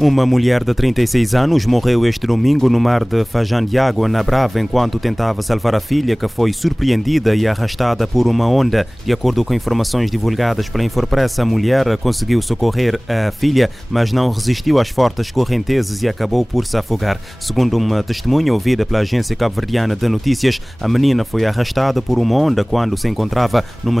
Uma mulher de 36 anos morreu este domingo no mar de Fajan de Água, na Brava, enquanto tentava salvar a filha, que foi surpreendida e arrastada por uma onda. De acordo com informações divulgadas pela Infopress, a mulher conseguiu socorrer a filha, mas não resistiu às fortes correntezas e acabou por se afogar. Segundo uma testemunha ouvida pela agência cabo-verdiana de notícias, a menina foi arrastada por uma onda quando se encontrava numa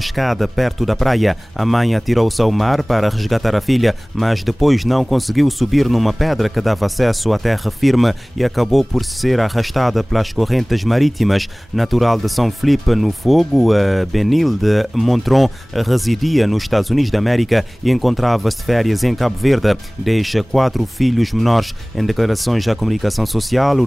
escada perto da praia. A mãe atirou-se ao mar para resgatar a filha, mas depois não conseguiu subir numa pedra que dava acesso à terra firme e acabou por ser arrastada pelas correntes marítimas. Natural de São Felipe, no Fogo, Benil de Montron residia nos Estados Unidos da América e encontrava-se de férias em Cabo Verde. Deixa quatro filhos menores. Em declarações à comunicação social, o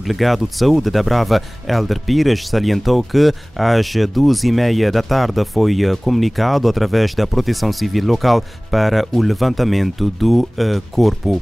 delegado de saúde da Brava, Elder Pires, salientou que às duas e meia da tarde foi comunicado através da Proteção Civil local para o levantamento do corpo.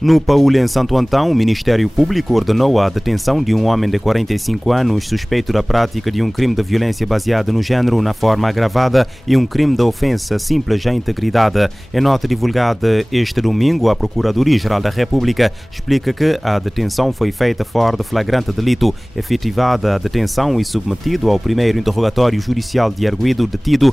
No Paúl, em Santo Antão, o Ministério Público ordenou a detenção de um homem de 45 anos suspeito da prática de um crime de violência baseado no género na forma agravada e um crime de ofensa simples à integridade. Em nota divulgada este domingo, a Procuradoria-Geral da República explica que a detenção foi feita fora de flagrante delito. Efetivada a detenção e submetido ao primeiro interrogatório judicial de arguído detido,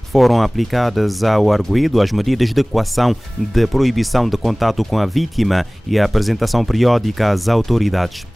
foram aplicadas ao arguído as medidas de equação de proibição de contato com a vítima e a apresentação periódica às autoridades.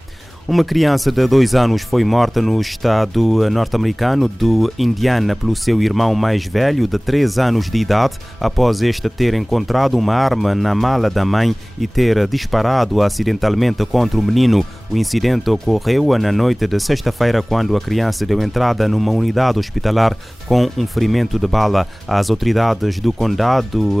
Uma criança de dois anos foi morta no estado norte-americano do Indiana pelo seu irmão mais velho, de três anos de idade, após este ter encontrado uma arma na mala da mãe e ter disparado acidentalmente contra o menino. O incidente ocorreu na noite de sexta-feira, quando a criança deu entrada numa unidade hospitalar com um ferimento de bala. As autoridades do condado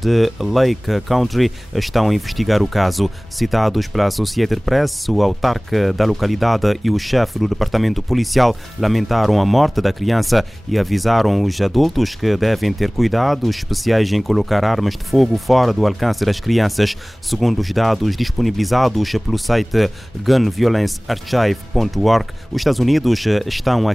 de Lake Country estão a investigar o caso. Citados pela Associated Press, o autarca da localidade e o chefe do departamento policial lamentaram a morte da criança e avisaram os adultos que devem ter cuidados especiais em colocar armas de fogo fora do alcance das crianças. Segundo os dados disponibilizados pelo site gunviolencearchive.org, os Estados Unidos estão a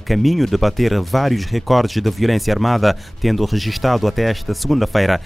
caminho de bater vários recordes de violência armada, tendo registrado até esta segunda-feira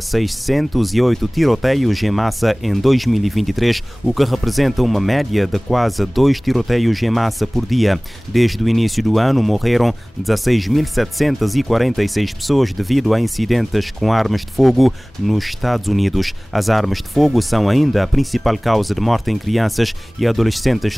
608 tiroteios em massa em 2023, o que representa uma média de quase dois tiroteios em massa por dia. Desde o início do ano morreram 16.746 pessoas devido a incidentes com armas de fogo nos Estados Unidos. As armas de fogo são ainda a principal causa de morte em crianças e adolescentes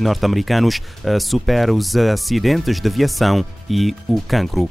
norte-americanos, supera os acidentes de aviação e o cancro.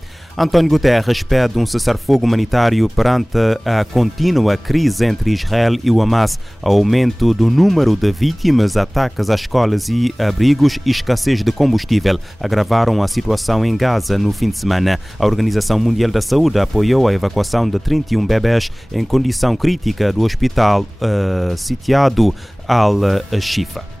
António Guterres pede um cessar-fogo humanitário perante a contínua crise entre Israel e o Hamas, aumento do número de vítimas, ataques às escolas e abrigos e escassez de combustível agravaram a situação em Gaza no fim de semana. A Organização Mundial da Saúde apoiou a evacuação de 31 bebés em condição crítica do hospital uh, sitiado Al-Shifa.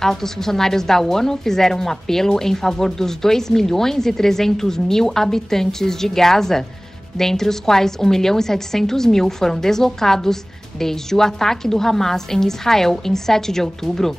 Altos funcionários da ONU fizeram um apelo em favor dos 2 milhões e 300 mil habitantes de Gaza, dentre os quais 1 milhão e 700 mil foram deslocados desde o ataque do Hamas em Israel em 7 de outubro.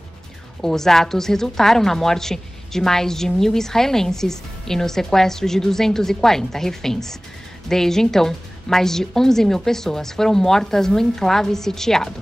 Os atos resultaram na morte de mais de mil israelenses e no sequestro de 240 reféns. Desde então, mais de 11 mil pessoas foram mortas no enclave sitiado.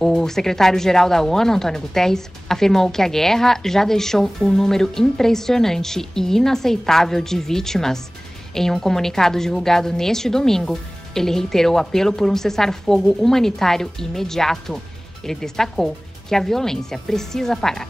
O secretário-geral da ONU, Antônio Guterres, afirmou que a guerra já deixou um número impressionante e inaceitável de vítimas. Em um comunicado divulgado neste domingo, ele reiterou o apelo por um cessar-fogo humanitário imediato. Ele destacou que a violência precisa parar.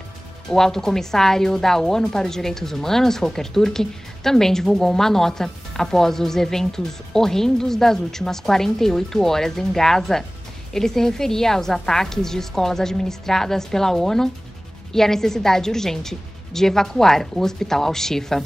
O alto comissário da ONU para os Direitos Humanos, Volker Turk, também divulgou uma nota após os eventos horrendos das últimas 48 horas em Gaza. Ele se referia aos ataques de escolas administradas pela ONU e à necessidade urgente de evacuar o hospital Al-Shifa.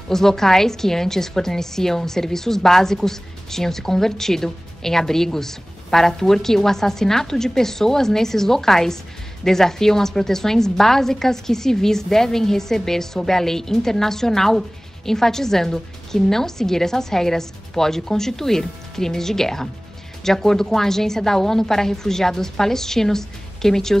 Os locais, que antes forneciam serviços básicos, tinham se convertido em abrigos. Para Turk, o assassinato de pessoas nesses locais desafiam as proteções básicas que civis devem receber sob a lei internacional, enfatizando que não seguir essas regras pode constituir crimes de guerra. De acordo com a Agência da ONU para Refugiados Palestinos, que emitiu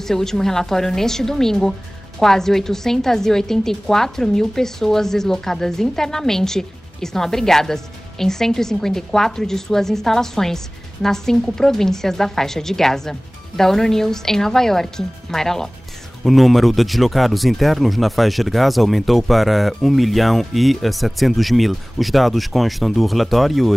seu último relatório neste domingo, quase 884 mil pessoas deslocadas internamente estão abrigadas em 154 de suas instalações nas cinco províncias da faixa de Gaza. Da ONU News em Nova York, Mayra Lopes. O número de deslocados internos na faixa de Gaza aumentou para 1 milhão e 700 mil. Os dados constam do relatório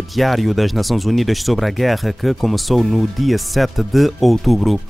diário das Nações Unidas sobre a guerra que começou no dia 7 de outubro.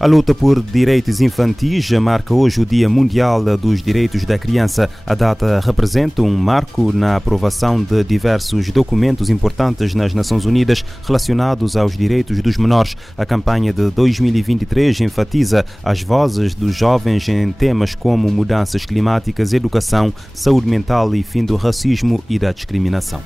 A luta por direitos infantis marca hoje o Dia Mundial dos Direitos da Criança. A data representa um marco na aprovação de diversos documentos importantes nas Nações Unidas relacionados aos direitos dos menores. A campanha de 2023 enfatiza as vozes dos jovens em temas como mudanças climáticas, educação, saúde mental e fim do racismo e da discriminação.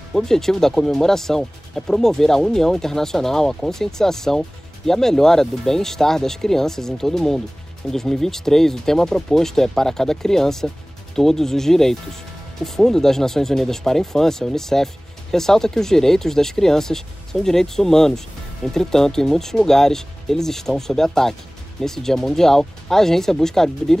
O objetivo da comemoração é promover a união internacional, a conscientização e a melhora do bem-estar das crianças em todo o mundo. Em 2023, o tema proposto é Para cada criança, todos os direitos. O Fundo das Nações Unidas para a Infância, a Unicef, ressalta que os direitos das crianças são direitos humanos. Entretanto, em muitos lugares, eles estão sob ataque. Nesse Dia Mundial, a agência busca abrir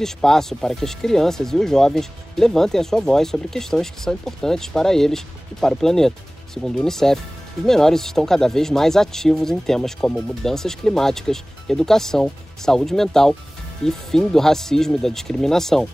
espaço para que as crianças e os jovens levantem a sua voz sobre questões que são importantes para eles e para o planeta. Segundo o Unicef, os menores estão cada vez mais ativos em temas como mudanças climáticas, educação, saúde mental e fim do racismo e da discriminação.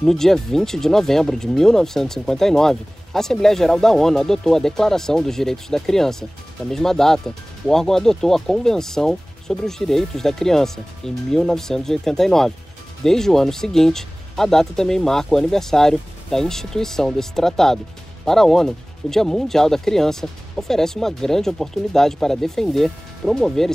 No dia 20 de novembro de 1959, a Assembleia Geral da ONU adotou a Declaração dos Direitos da Criança. Na mesma data, o órgão adotou a Convenção sobre os Direitos da Criança, em 1989. Desde o ano seguinte, a data também marca o aniversário da instituição desse tratado. Para a ONU, o Dia Mundial da Criança oferece uma grande oportunidade para defender, promover e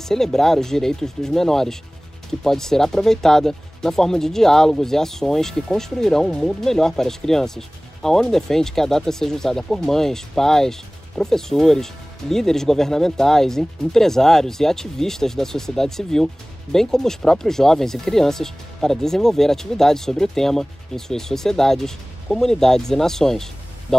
celebrar os direitos dos menores, que pode ser aproveitada na forma de diálogos e ações que construirão um mundo melhor para as crianças. A ONU defende que a data seja usada por mães, pais, professores, líderes governamentais, empresários e ativistas da sociedade civil, bem como os próprios jovens e crianças, para desenvolver atividades sobre o tema em suas sociedades, comunidades e nações. Da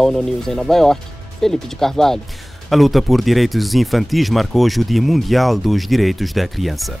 ONU News em Nova York, Felipe de Carvalho. A luta por direitos infantis marcou hoje o Dia Mundial dos Direitos da Criança.